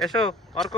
এসো অর্ক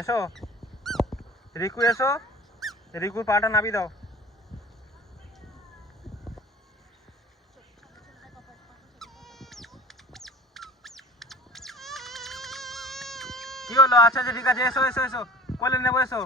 এসো। রিকু এসো। রিকুর পাটা নাবি দাও। কি হলো? আচ্ছা আচ্ছা ঠিক আছে, এসো এসো এসো। কোলে নেব, এসো।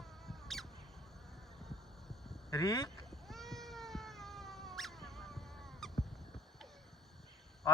রিক?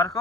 অর্ক?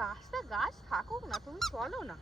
গাছটা গাছ থাকুক না তুমি চলো না।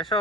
এসো।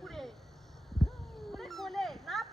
ঘুরে ঘুরে কোলে নাপ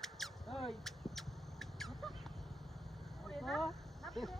ঘুরে নাপ নাপ ঘুরে।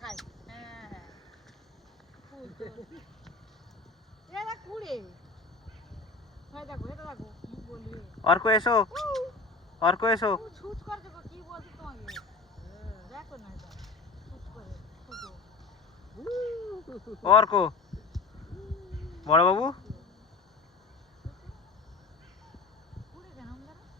খাই হ্যাঁ হ্যাঁ ফুল তো। এ দেখ ঘুরে হ্যাঁ দেখো এটা দেখো কি বলি। অর্ক এসো। অর্ক এসো। ও ছুট করছে গো, কি বলছি তোমাকে? না এটা।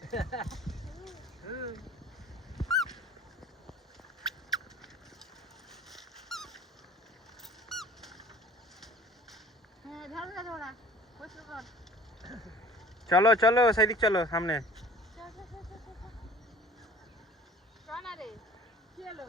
শিখাতা হ্যাঁ ঝাড়ু না দেবো না পরিষ্কার কর চলো চলো সেদিক চলো সামনে না রে কি হলো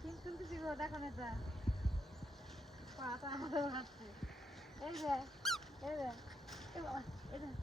সিম তুলতেছি গো দেখো না এই যে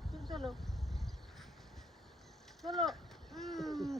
সিম তোলো। তোলো।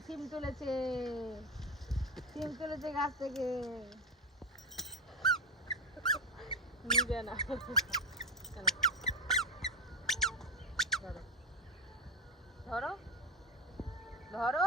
সিম তুলেছে। সিম তুলেছে গাছ থেকে। নিবে না? ধরো। ধরো।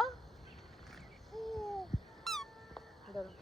ধরো।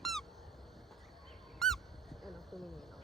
তুমি নিয়ে নাও।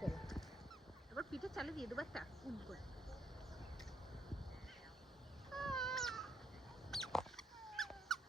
চলো। এবার পিঠে চালে দিয়ে দেবো একটা উম করে।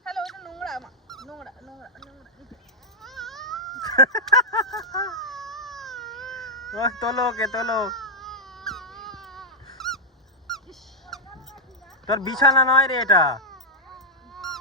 হ্যালো ওটা নোংরা আমা নোংরা নোংরা নোংরা ওহ, তোলো ওকে তোলো। তোর বিছানা নয় রে এটা পড়ে যাবি নিচের দিকে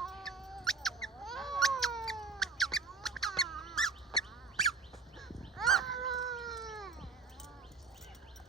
দেখ শোনা পড়ে যাবি তো এই যে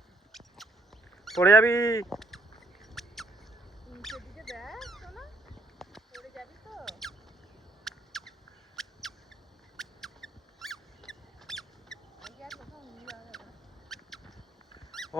আর কোথাও নিয়ে যাওয়া যাবে যাবি।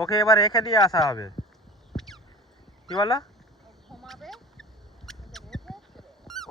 ওকে, এবার রেখে দিয়ে আসা হবে। কি বলো?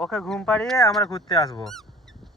ওকে, ঘুম পাড়িয়ে আমরা ঘুরতে আসব।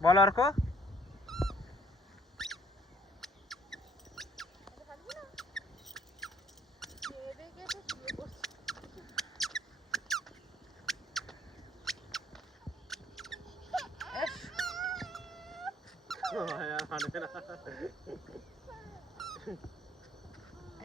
বলো অর্ক এটা থাকবি না খেয়ে দেয়ে গিয়ে তো শুয়ে পড়ছি এস,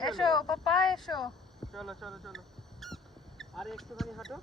এসো, পাপা, এসো। চলো চলো চলো। আরে, একটুখানি হাঁটো।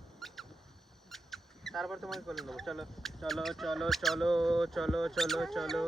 তারপর তোমাকে করে নেব। চলো চলো চলো চলো চলো চলো চলো।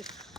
ইস।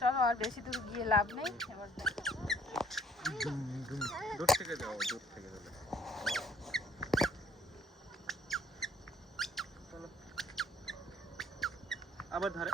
চলো আর বেশি দূর গিয়ে লাভ নেই। এবার দূর থেকে দাও দূর থেকে চলো। আবার ধরে।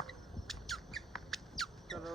চলো।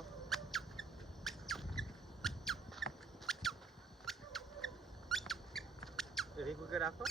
রিকুকে রাখো।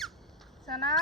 সোনা।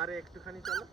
আরে একটুখানি চলো।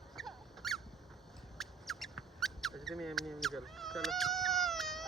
আচ্ছা তুমি এমনি এমনি চলো চলো।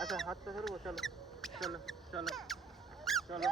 আচ্ছা হাতটা ধরবো চলো চলো চলো চলো।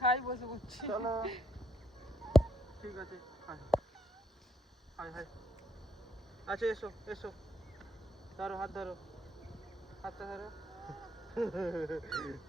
খাই বসে পড়ছি। চলো। ঠিক আছে হাই হাই হাই। আচ্ছা এসো এসো। ধরো হাত ধরো। হাতটা ধরো।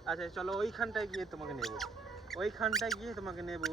আচ্ছা চলো ওইখানটায় গিয়ে তোমাকে নেব। ওইখানটায় গিয়ে তোমাকে নেব।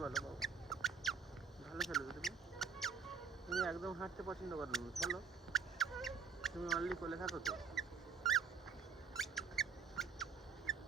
কি বলো ভালো চলো তুমি। তুমি একদম হাঁটতে পছন্দ করো না। চলো তুমি অনলি কোলে থাকো তো।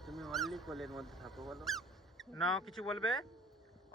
তুমি অনলি কোলের মধ্যে থাকো বলো। না কিছু বলবে?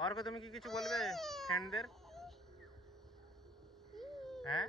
অর্ক তুমি কি কিছু বলবে ফ্রেন্ডদের হ্যাঁ?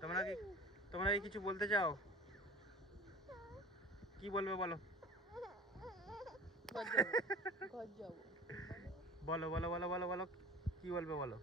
তোমরা কি তোমরা কি কিছু বলতে চাও? কি বলবে বলো? ঘর যাব বলো বলো বলো বলো বলো। কি বলবে বলো?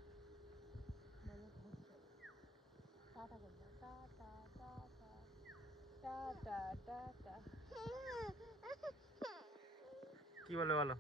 কি বলবে বলো?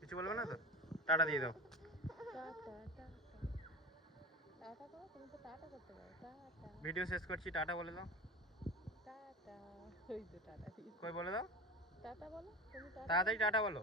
কিছু বলবে না তো? টাটা দিয়ে দাও। টাটা করো তুমি তো টাটা করতে পারো টাটা। ভিডিও শেষ করছি টাটা বলে দাও। টাটা ওই তো টাটা কই বলে দাও? টাটা বলো তুমি টাটা তাড়াতাড়ি টাটা বলো।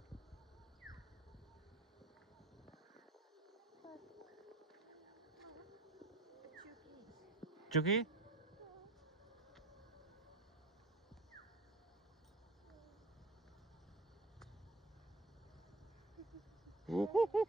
চুকি?